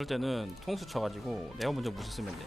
그럴 때는 통수 쳐가지고 내가 먼저 무슨 쓰면 돼.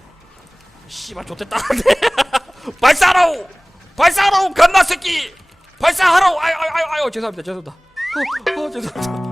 씨발 좋댔다. 네. 발사하라고! 발사하라고 갓나 새끼! 발사하라고! 아유 아유 아유 아유 죄송합니다 죄송합니다. 어, 어 죄송합니다.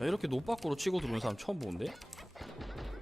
야, 이렇게 노밖으로 치고 들어오는 사람 처음 보는데?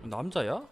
남자야?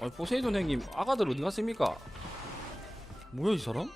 아니 포세이돈 형님 아가들 어디 갔습니까? 뭐야 이 사람?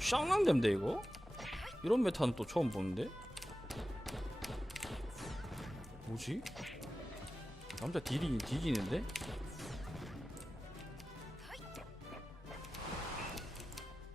쌍랑댐데 이거? 이런 메타는 또 처음 보는데? 뭐지? 남자 딜이 뒤지는데?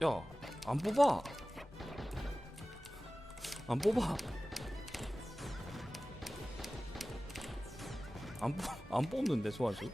야, 안 뽑아. 안 뽑아. 안, 뽑, 안 뽑는데 소환수.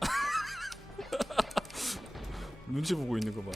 눈치 보고 있는 거 봐.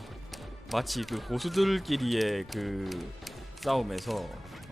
마치 그 고수들끼리의 그 싸움에서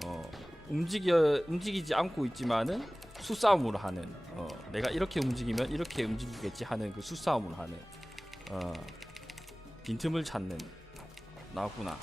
어, 움직여 움직이지 않고 있지만은 수싸움을 하는 어, 내가 이렇게 움직이면 이렇게 움직이겠지 하는 그 수싸움을 하는 어, 빈틈을 찾는 나왔구나.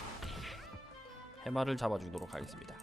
해마를 잡아주도록 하겠습니다.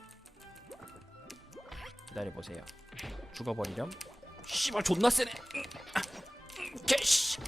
기다려 보세요. 죽어버리렴. 씨발 존나 세네. 개씨.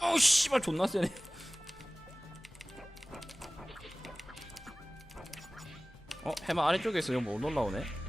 어우 씨발 존나 세네. 어 해마 아래쪽에 있어. 이거 못 올라오네.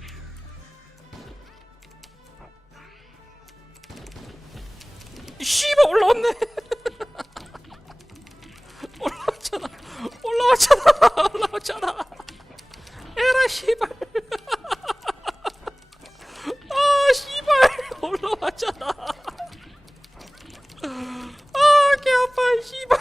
씨발. 아 씨발 올라왔잖아. 아개 아파 씨발.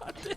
안돼.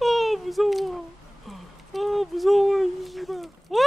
아 무서워. 아 무서워 이 씨발. 와.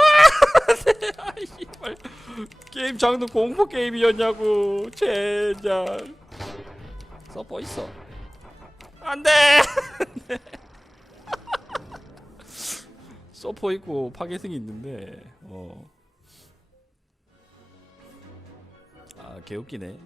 아. 게임 장르 공포 게임이었냐고 젠장. 서버 있어. 안돼. 서퍼 있고 파괴승이 있는데 어. 아 개웃기네.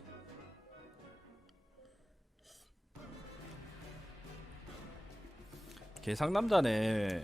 개 상남자네.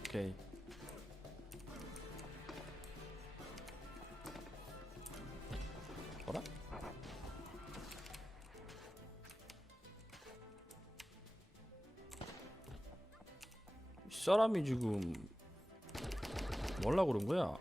오케이. 사람이 지금 뭘라 그런 거야? 어?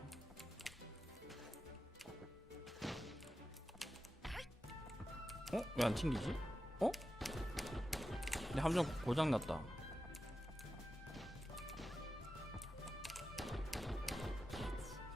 왜 안 튕기지? 어? 내 함정 고장 났다.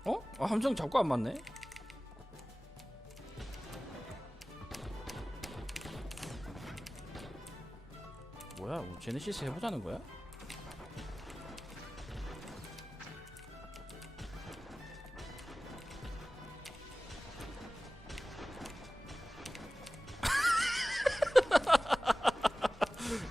어? 아, 함정 자꾸 안 맞네. 뭐야? 우리 제네시스 해보자는 거야?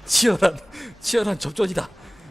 치열한 치열한 접전이다.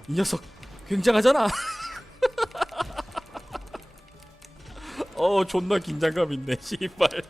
이 녀석 굉장하잖아. 어 존나 긴장감 있네. 씨발.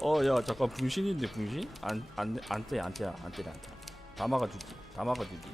어야 잠깐 분신인데 분신? 안안안때안 때야 안 때려 안 때려. 다 막아주지. 다 막아주지.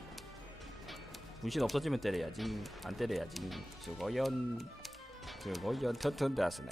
분신 없어지면 때려야지. 안 때려야지. 수고연 수고연 턴턴 다스네.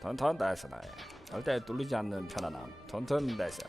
턴턴 다스네. 절대 뚫리지 않는 편안함. 턴턴 다스.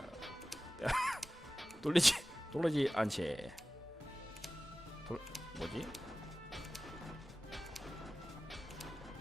뚫리지 뚫리지 않지. 돌 뭐지?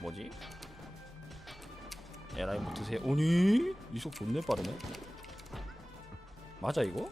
뭐지? 에라인 붙으세요. 오니? 이속 존내 빠르네. 맞아 이거?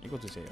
이거 드세요.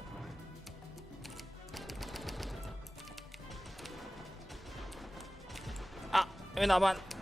아, 왜 나만?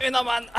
왜 나만?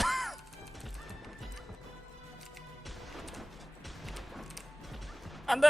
안돼.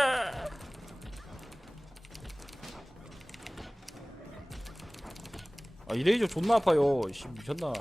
아 이레이저 존나 아파요 씨 미쳤나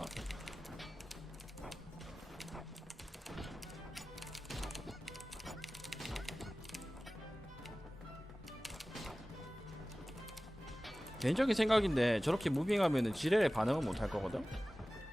개인적인 생각인데 저렇게 무빙하면은 지뢰에 반응을 못할 거거든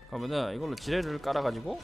그러면은 이걸로 지뢰를 깔아가지고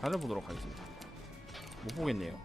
간을 보도록 하겠습니다. 못 보겠네요.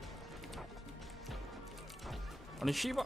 아니 씨발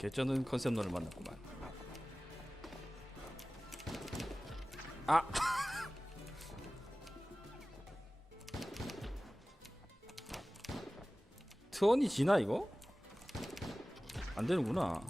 개쩌는 컨셉 너를 만났구만 아 트원이 지나 이거? 안 되는구나.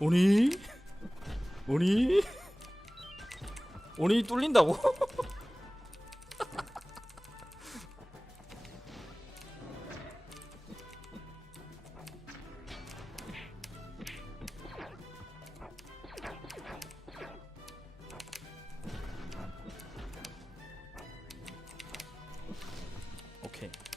오니? 오니? 오니 뚫린다고?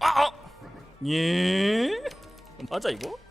아! 아! 예? 맞아 이거?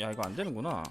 야 이거 안 되는구나.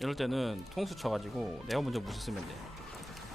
이럴 때는 통수 쳐가지고 내가 먼저 무스 쓰면 돼.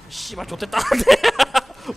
씨발 좋댔다.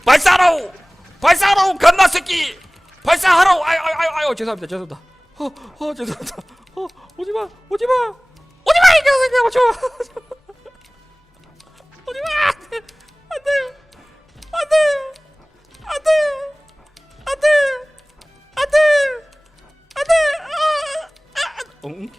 발사하라고! 발사하라고 갓나 새끼! 발사하라고! 아유 아유 아유 죄송합니다 죄송합니다. 어, 어 죄송합니다. 어 오지마 오지마 오지마 이 개새끼야 오지마. 오지마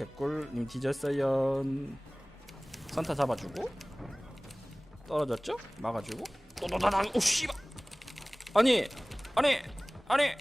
개꿀님 뒤졌어요 산타 잡아주고 떨어졌죠? 막아주고. 또또다당 오 씨발. 아니 아니 아니.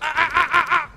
아아아아아.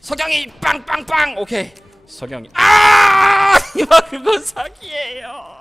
석양이 빵빵빵. 오케이. 석양이. 아! 이마 그건 사기예요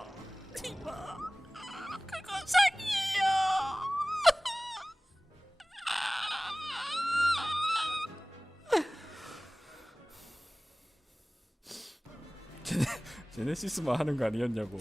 제네 제네시스만 하는 거 아니었냐고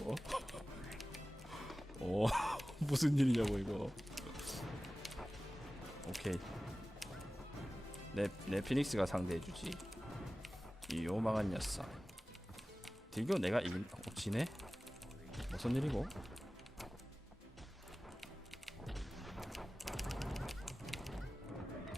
어 무슨 일이냐고 이거 오케이 내, 내 피닉스가 상대해주지 이 요망한 녀석 딜교 내가 이긴 어, 지네? 무슨 일이고?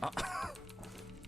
아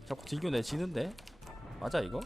자꾸 딜교 내 지는데? 맞아 이거?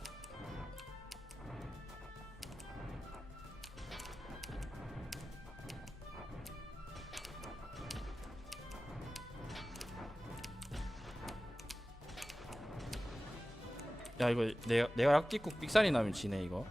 야 이거 내가 내가 약뒷국 삑살이 나면 지네 이거.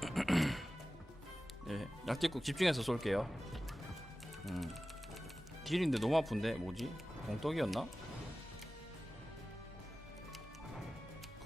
예, 약뒷국 집중해서 쏠게요. 음. 딜인데 너무 아픈데 뭐지? 공떡이었나?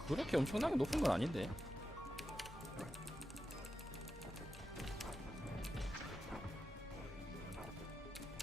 그렇게 엄청나게 높은 건 아닌데.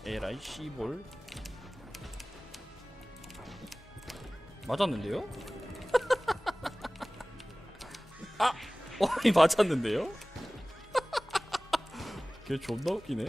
에라이 씨볼 맞았는데요? 아! 어, 이 맞았는데요? 걔 존나 웃기네.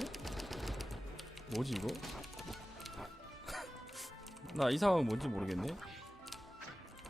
뭐지 이거? 나 이 상황은 뭔지 모르겠네.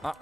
아.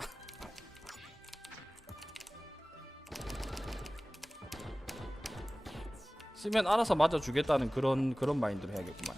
쓰면 알아서 맞아 주겠다는 그런 그런 마인드로 해야겠구만.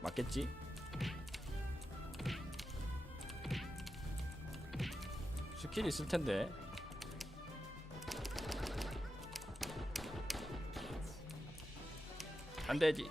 맞겠지? 스킬 있을 텐데. 안 되지.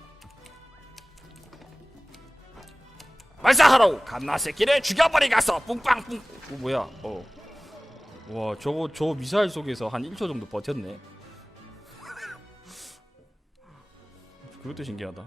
발사하라고. 갓나 새끼를 죽여버리겠어 뿡빵뿡. 어 뭐야? 어 와 저거 저 미사일 속에서 한 1초 정도 버텼네. 그것도 신기하다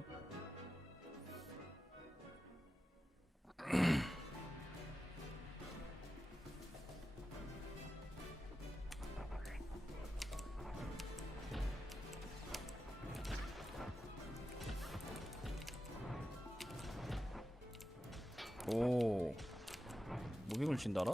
친다라?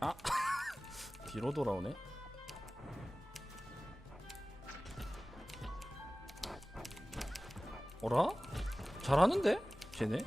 아 뒤로 돌아오네 어라? 잘하는데? 쟤네?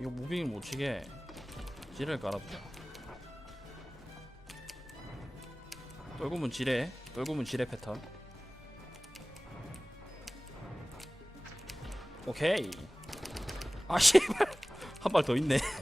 이거 무빙을 못 치게 지뢰를 깔아두자. 떨구면 지뢰 떨구면 지뢰 패턴. 오케이. 아 씨발. 한 발 더 있네.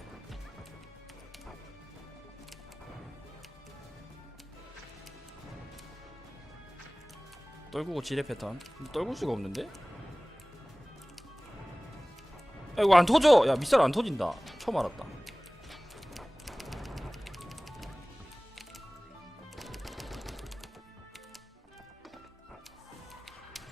떨구고 지뢰 패턴. 떨굴 수가 없는데? 야 이거 안 터져. 야 미사일 안 터진다. 처음 알았다.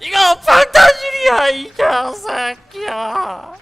이거 방탄줄이야 이 개새끼야.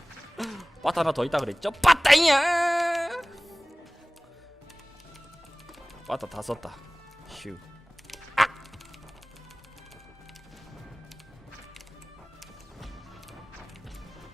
바타 하나 더 있다 그랬죠? 바타이야! 바타 다 썼다. 휴.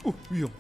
오 위험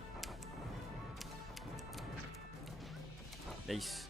레이스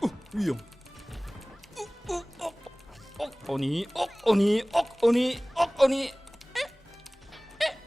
어 위험 어, 어, 어, 어, 어니 어 어니 어 어니 어 어니 에? 에?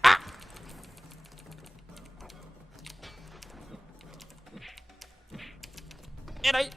아 에라이